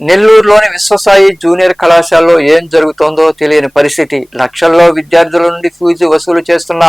నెల్లూరులోని విశ్వసాయి జూనియర్ కళాశాలలో ఏం జరుగుతోందో తెలియని పరిస్థితి. లక్షల్లో విద్యార్థుల నుండి ఫీజు వసూలు చేస్తున్న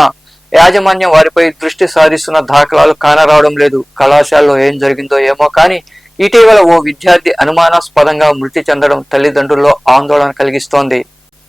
యాజమాన్యం వారిపై దృష్టి సారిస్తున్న దాఖలాలు కానరావడం లేదు. కళాశాలలో ఏం జరిగిందో ఏమో కానీ ఇటీవల ఓ విద్యార్థి అనుమానాస్పదంగా మృతి చెందడం తల్లిదండ్రుల్లో ఆందోళన కలిగిస్తోంది.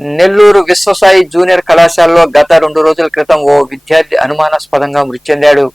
నెల్లూరు విశ్వసాయి జూనియర్ కళాశాలలో గత రెండు రోజుల క్రితం ఓ విద్యార్థి అనుమానాస్పదంగా మృతి చెందాడు.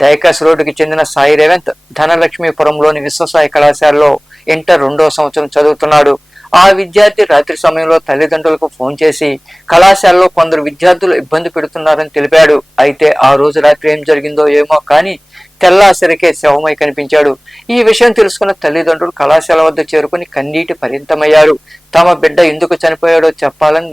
డైకాస్ రోడ్డుకి చెందిన సాయి రేవంత్ ధనలక్ష్మీపురంలోని విశ్వసాయి కళాశాలలో ఇంటర్ రెండో సంవత్సరం చదువుతున్నాడు. ఆ విద్యార్థి రాత్రి సమయంలో తల్లిదండ్రులకు ఫోన్ చేసి కళాశాలలో కొందరు విద్యార్థులు ఇబ్బంది పెడుతున్నారని తెలిపాడు. అయితే ఆ రోజు రాత్రి ఏం జరిగిందో ఏమో కానీ తెల్లాసరికే శవమై కనిపించాడు. ఈ విషయం తెలుసుకున్న తల్లిదండ్రులు కళాశాల వద్ద చేరుకుని కన్నీటి పరిమితమయ్యారు తమ బిడ్డ ఎందుకు చనిపోయాడో చెప్పాలని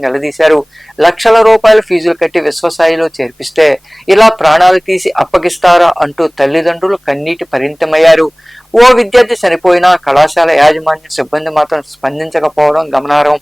నిలదీశారు. లక్షల రూపాయల ఫీజులు కట్టి విశ్వసాయిలో చేర్పిస్తే ఇలా ప్రాణాలు తీసి అప్పగిస్తారా అంటూ తల్లిదండ్రులు కన్నీటి పరిమితమయ్యారు. ఓ విద్యార్థి చనిపోయినా కళాశాల యాజమాన్య సిబ్బంది మాత్రం స్పందించకపోవడం గమనార్హం.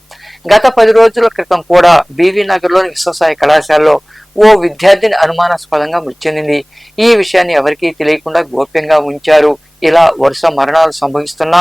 గత పది రోజుల క్రితం కూడా బీవీ నగర్లోని విశ్వసాయి కళాశాలలో ఓ విద్యార్థిని అనుమానాస్పదంగా మృతి చెందింది. ఈ విషయాన్ని ఎవరికీ తెలియకుండా గోప్యంగా ఉంచారు. ఇలా వరుస మరణాలు సంభవిస్తున్నా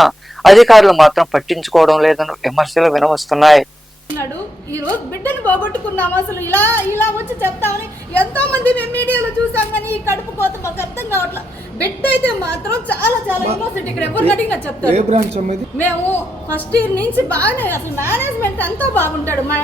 అధికారులు మాత్రం పట్టించుకోవడం లేదని విమర్శలు వినవస్తున్నాయి. అన్నాడు ఈ రోజు బిడ్డను పోగొట్టుకున్నాము. అసలు ఇలా ఇలా వచ్చి చెప్తామని ఎంతో మంది మేము మీడియాలో చూసాం కానీ ఈ కడుపు కోత మాకు అర్థం కావట్లేదు బిడ్డ అయితే మాత్రం చాలా చాలా యూనివర్సిటీ ఇక్కడ ఎవరు ఏ చెప్తారు? మేము ఫస్ట్ ఇయర్ నుంచి బాగానే అసలు మేనేజ్మెంట్ ఎంతో బాగుంటాడు. మా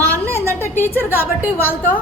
మా అన్న ఏంటంటే టీచర్ కాబట్టి వాళ్ళతో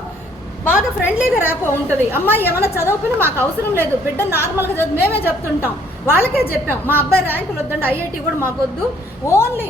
బాగా ఫ్రెండ్లీగా రేపో ఉంటుంది. అమ్మాయి ఏమైనా చదువుకుని మాకు అవసరం లేదు. బిడ్డ నార్మల్గా చదువు మేమే చెప్తుంటాం. వాళ్ళకే చెప్పాం. మా అబ్బాయి ర్యాంకులు వద్దండి ఐఐటి కూడా మాకు వద్దు ఓన్లీ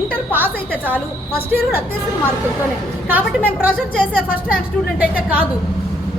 ఇంటర్ పాస్ అయితే చాలు. ఫస్ట్ ఇయర్ కూడా అత్యవసర మార్కులతోనే కాబట్టి మేము ప్రొజెక్ట్ చేసే ఫస్ట్ ర్యాంక్ స్టూడెంట్ అయితే కాదు.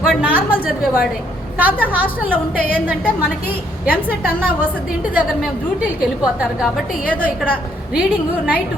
వాడు నార్మల్ చదివేవాడే. కాకపోతే హాస్టల్లో ఉంటే ఏంటంటే మనకి ఎంసెట్ అన్న వసతి ఇంటి దగ్గర మేము డ్యూటీలకు వెళ్ళిపోతారు. కాబట్టి ఏదో ఇక్కడ రీడింగ్ నైట్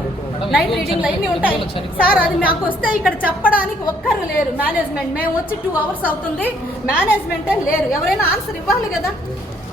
నైట్ రీడింగ్ అన్నీ ఉంటాయి. సార్ అది మాకు వస్తే ఇక్కడ చెప్పడానికి ఒక్కరు లేరు. మేనేజ్మెంట్ మేము వచ్చి టూ అవర్స్ అవుతుంది. మేనేజ్మెంటే లేరు. ఎవరైనా ఆన్సర్ ఇవ్వాలి కదా?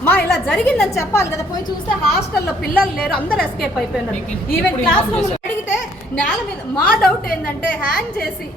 మా ఇలా జరిగిందని చెప్పాలి కదా. పోయి చూస్తే హాస్టల్లో పిల్లలు లేరు. అందరు ఎస్కేప్ అయిపోయినారు. ఈవెన్ క్లాస్ రూమ్ అడిగితే నేల మీద మా డౌట్ ఏంటంటే హ్యాంగ్ చేసి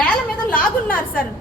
నేల మీద లాగున్నారు సార్.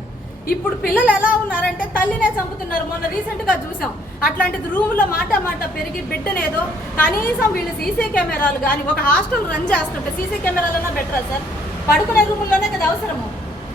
ఇప్పుడు పిల్లలు ఎలా ఉన్నారంటే తల్లినే చంపుతున్నారు. మొన్న రీసెంట్గా చూసాం. అట్లాంటిది రూమ్లో మాట మాట పెరిగి బిడ్డనేదో కనీసం వీళ్ళు సీసీ కెమెరాలు కానీ ఒక హాస్టల్ రన్ చేస్తుంటే సీసీ కెమెరాలన్నా బెటరా సార్? పడుకునే రూముల్లోనే కదా అవసరము.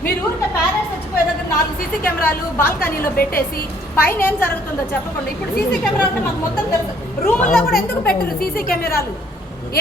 మీరు ఊరికే పేరెంట్స్ చచ్చిపోయే దగ్గర నాలుగు సీసీ కెమెరాలు బాల్కనీలో పెట్టేసి పైన ఏం జరుగుతుందో చెప్పకుండా ఇప్పుడు సీసీ కెమెరా ఉంటే మాకు మొత్తం తెలుసు. రూముల్లో కూడా ఎందుకు పెట్టరు సీసీ కెమెరాలు?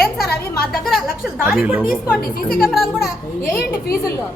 ఏం సార్ అవి? మా దగ్గర లక్షలు దానికి కూడా తీసుకోండి. సీసీ కెమెరాలు కూడా వేయండి ఫీజుల్లో.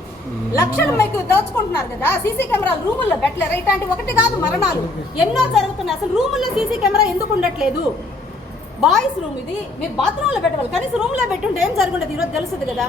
లక్షలు మీకు దోచుకుంటున్నారు కదా. సీసీ కెమెరాలు రూముల్లో పెట్టలేరు. ఇట్లాంటి ఒకటి కాదు మరణాలు. ఎన్నో జరుగుతున్నాయి. అసలు రూముల్లో సీసీ కెమెరా ఎందుకు ఉండట్లేదు? బాయ్స్ రూమ్ ఇది. మీరు బాత్రూంలో పెట్టవాలి కనీసం రూమ్లో పెట్టుంటే ఏం జరుగుండదు? ఈరోజు తెలుస్తుంది కదా.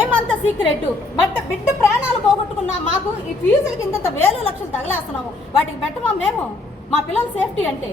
ఏమంత సీక్రెట్? బట్ బిడ్డ ప్రాణాలు పోగొట్టుకున్నా మాకు ఈ ఫీజులకి ఇంత వేలు లక్షలు తగలేస్తున్నాము. వాటికి పెట్టమా మేము? మా పిల్లల సేఫ్టీ అంటే.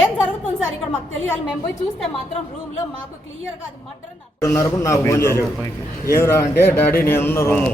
ఏం జరుగుతుంది సార్? ఇక్కడ మాకు తెలియాలి. మేము పోయి చూస్తే మాత్రం రూమ్లో మాకు క్లియర్గా అది మర్డర్ అని రెండున్నరకు నాకు ఫోన్ చేశాడు. ఏమరా అంటే డాడీ నేనున్న రూము.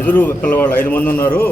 ఎదురు పిల్లవాళ్ళు ఐదు మంది ఉన్నారు.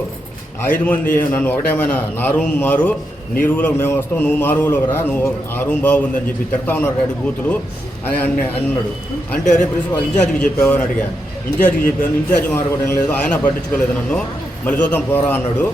ఐదు మంది నన్ను ఒకటేమైనా నా రూమ్ మారు నీ రూమ్లోకి మేము వస్తాం నువ్వు మా రూమ్లోకి రా నువ్వు ఆ రూమ్ బాగుందని చెప్పి తిడతా ఉన్నారు అడిగి బూతులు అని అన్న అన్నాడు. అంటే అరే ప్రిన్సిపాల్ ఇన్ఛార్జ్కి చెప్పావు అని అడిగా. ఇన్ఛార్జ్కి చెప్పాను ఇన్ఛార్జ్ మాట్లాడడం లేదు ఆయన పట్టించుకోలేదు నన్ను. మళ్ళీ చూద్దాం పోరా అన్నాడు.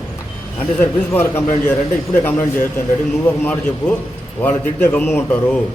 అంటే సార్ ప్రిన్సిపాల్ కంప్లైంట్ చేయాలంటే ఇప్పుడే కంప్లైంట్ చేయొచ్చు అంటే నువ్వు ఒక మాట చెప్పు వాళ్ళు తిడితే గమ్ము ఉంటారు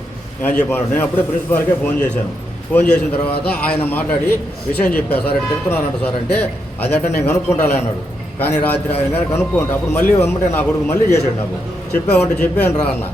అని చెప్పాను. నేను అప్పుడే ప్రిన్సిపాల్కే ఫోన్ చేశాను. ఫోన్ చేసిన తర్వాత ఆయన మాట్లాడి విషయం చెప్పా సార్ ఇటు తిడుతున్నారంట సార్ అంటే అదంటే నేను కనుక్కుంటాలే అన్నాడు. కానీ రాత్రి ఆయన కానీ కనుక్కుంటే అప్పుడు మళ్ళీ వెంబటే నా కొడుకు మళ్ళీ చేశాడు నాకు. చెప్పామంటే చెప్పాను రా అన్న.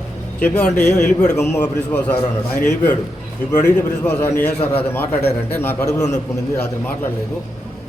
చెప్పామంటే ఏం వెళ్ళిపోయాడు గమ్ముగా ప్రిన్సిపాల్ సార్ అన్నాడు. ఆయన వెళ్ళిపోయాడు. ఇప్పుడు అడిగితే ప్రిన్సిపాల్ సార్ని ఏ సార్ రాత్రి మాట్లాడారంటే నా కడుపులో నొప్పి ఉండింది రాత్రి మాట్లాడలేదు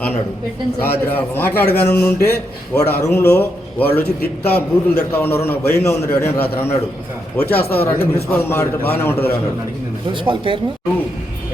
అన్నాడు. రాత్రి మాట్లాడగానే ఉంటే వాడు ఆ రూమ్లో వాళ్ళు వచ్చి తిట్టా బూతులు తిడతా ఉన్నారు నాకు భయంగా ఉంది డాడీ అని రాత్రి అన్నాడు. వచ్చేస్తావారు అంటే ప్రిన్సిపాల్ మాట్లాడితే బాగానే ఉంటుంది అన్నాడు. ప్రిన్సిపాల్ పేరు? టూ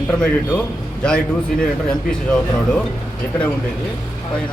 ఇంటర్మీడియట్ జాయి టూ సీనియర్ ఇంటర్ ఎంపీసీ చదువుతున్నాడు. ఇక్కడే ఉండేది. పైన